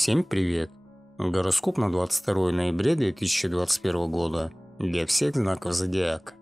Всем привет! Гороскоп на 22 ноября 2021 года для всех знаков зодиака.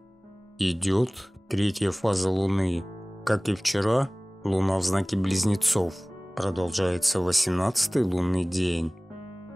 Идет третья фаза Луны. Как и вчера, Луна в знаке Близнецов. Продолжается 18 лунный день.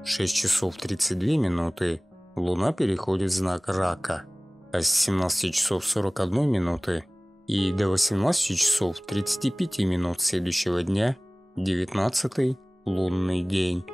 6 часов 32 минуты Луна переходит в знак Рака, а с 17 часов 41 минуты и до 18 часов 35 минут следующего дня 19 лунный день.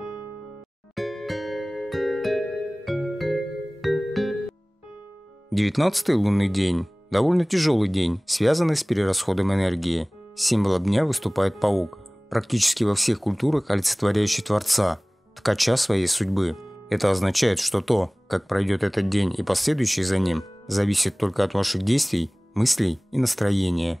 Девятнадцатый лунный день – довольно тяжелый день, связанный с перерасходом энергии. Символом дня выступает паук, практически во всех культурах олицетворяющий Творца, ткача своей судьбы. Это означает, что то, как пройдет этот день и последующий за ним, зависит только от ваших действий, мыслей и настроения.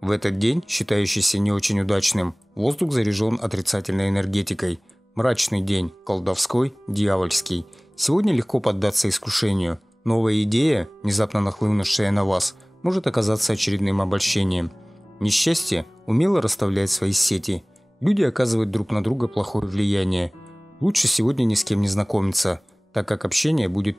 В этот день, считающийся не очень удачным, воздух заряжен отрицательной энергетикой. Мрачный день, колдовской, дьявольский. Сегодня легко поддаться искушению. Новая идея, внезапно нахлынувшая на вас, может оказаться очередным обольщением. Несчастье умело расставляет свои сети. Люди оказывают друг на друга плохое влияние. Лучше сегодня ни с кем не знакомиться, так как общение будет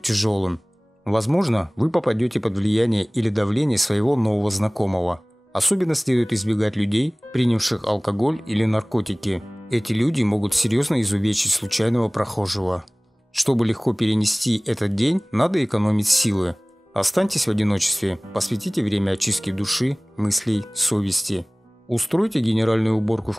тяжелым. Возможно, вы попадете под влияние или давление своего нового знакомого – Особенно следует избегать людей, принявших алкоголь или наркотики. Эти люди могут серьезно изувечить случайного прохожего. Чтобы легко перенести этот день, надо экономить силы. Останьтесь в одиночестве, посвятите время очистке души, мыслей, совести. Устройте генеральную уборку в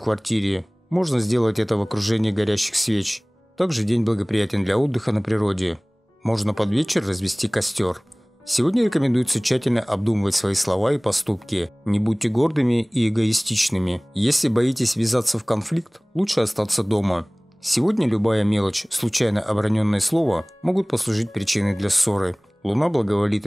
квартире. Можно сделать это в окружении горящих свеч. Также день благоприятен для отдыха на природе. Можно под вечер развести костер. Сегодня рекомендуется тщательно обдумывать свои слова и поступки. Не будьте гордыми и эгоистичными. Если боитесь ввязаться в конфликт, лучше остаться дома. Сегодня любая мелочь, случайно оброненное слово, могут послужить причиной для ссоры. Луна благоволит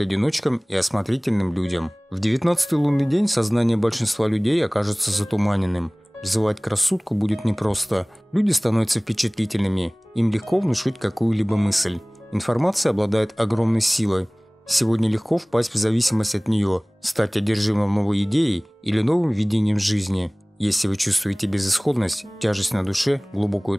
одиночкам и осмотрительным людям. В 19 лунный день сознание большинства людей окажется затуманенным. Взывать к рассудку будет непросто. Люди становятся впечатлительными. Им легко внушить какую-либо мысль. Информация обладает огромной силой. Сегодня легко впасть в зависимость от нее, стать одержимым новой идеей или новым видением жизни. Если вы чувствуете безысходность, тяжесть на душе, глубокую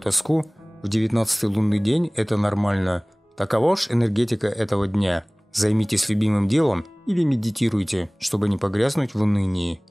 тоску, в 19 лунный день это нормально. Такова уж энергетика этого дня. Займитесь любимым делом или медитируйте, чтобы не погрязнуть в унынии.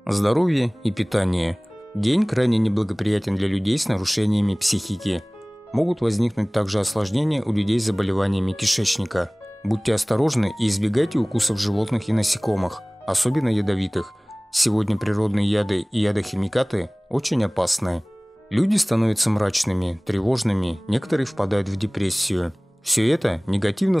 Здоровье и питание. День крайне неблагоприятен для людей с нарушениями психики. Могут возникнуть также осложнения у людей с заболеваниями кишечника – Будьте осторожны и избегайте укусов животных и насекомых, особенно ядовитых. Сегодня природные яды и ядохимикаты очень опасны. Люди становятся мрачными, тревожными, некоторые впадают в депрессию. Все это негативно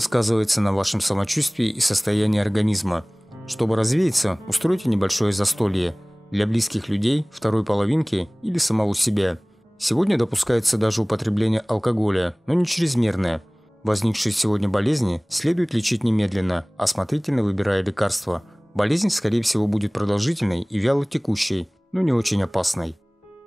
сказывается на вашем самочувствии и состоянии организма. Чтобы развеяться, устройте небольшое застолье для близких людей, второй половинки или самого себя. Сегодня допускается даже употребление алкоголя, но не чрезмерное – Возникшие сегодня болезни следует лечить немедленно, осмотрительно выбирая лекарства. Болезнь, скорее всего, будет продолжительной и вяло текущей, но не очень опасной.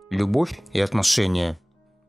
Любовь и отношения.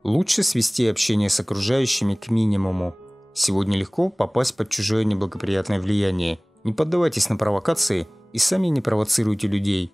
Лучше свести общение с окружающими к минимуму. Сегодня легко попасть под чужое неблагоприятное влияние. Не поддавайтесь на провокации и сами не провоцируйте людей.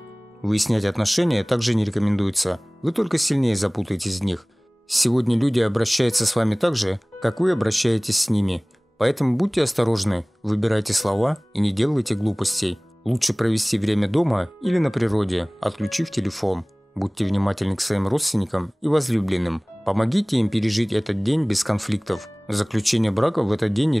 Выяснять отношения также не рекомендуется, вы только сильнее запутаетесь в них – Сегодня люди обращаются с вами так же, как вы обращаетесь с ними. Поэтому будьте осторожны, выбирайте слова и не делайте глупостей. Лучше провести время дома или на природе, отключив телефон. Будьте внимательны к своим родственникам и возлюбленным. Помогите им пережить этот день без конфликтов. Заключение брака в этот день не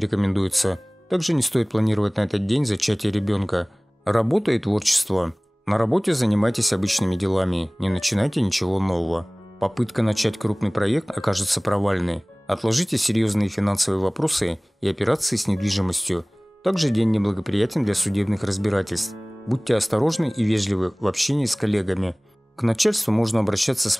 рекомендуется. Также не стоит планировать на этот день зачатие ребенка. Работа и творчество. На работе занимайтесь обычными делами, не начинайте ничего нового. Попытка начать крупный проект окажется провальной. Отложите серьезные финансовые вопросы и операции с недвижимостью. Также день неблагоприятен для судебных разбирательств. Будьте осторожны и вежливы в общении с коллегами. К начальству можно обращаться с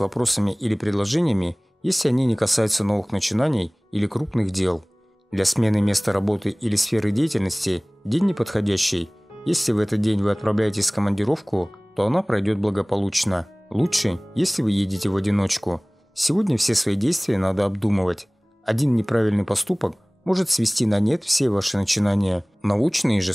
вопросами или предложениями, если они не касаются новых начинаний или крупных дел. Для смены места работы или сферы деятельности день неподходящий. Если в этот день вы отправляетесь в командировку, то она пройдет благополучно. Лучше, если вы едете в одиночку. Сегодня все свои действия надо обдумывать. Один неправильный поступок может свести на нет все ваши начинания. Научные же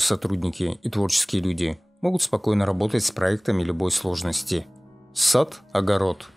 сотрудники и творческие люди могут спокойно работать с проектами любой сложности. Сад, огород.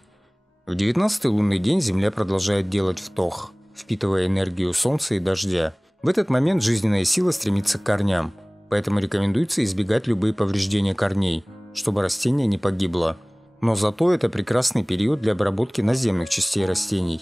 В 19-й лунный день Земля продолжает делать втох, впитывая энергию Солнца и дождя. В этот момент жизненная сила стремится к корням, поэтому рекомендуется избегать любые повреждения корней, чтобы растение не погибло. Но зато это прекрасный период для обработки наземных частей растений.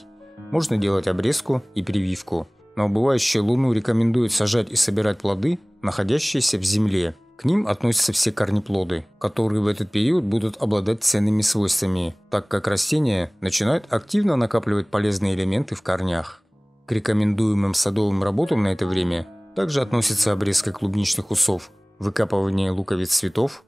Можно делать обрезку и прививку. На убывающую луну рекомендуют сажать и собирать плоды, находящиеся в земле. К ним относятся все корнеплоды, которые в этот период будут обладать ценными свойствами, так как растения начинают активно накапливать полезные элементы в корнях. К рекомендуемым садовым работам на это время также относится обрезка клубничных усов, выкапывание луковиц цветов,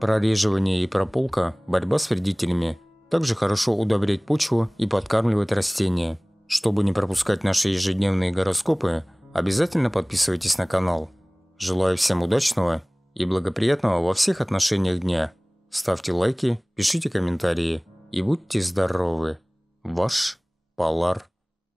прореживание и прополка, борьба с вредителями. Также хорошо удобрять почву и подкармливать растения. Чтобы не пропускать наши ежедневные гороскопы, обязательно подписывайтесь на канал. Желаю всем удачного и благоприятного во всех отношениях дня. Ставьте лайки, пишите комментарии и будьте здоровы. Ваш Полар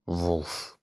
Волф.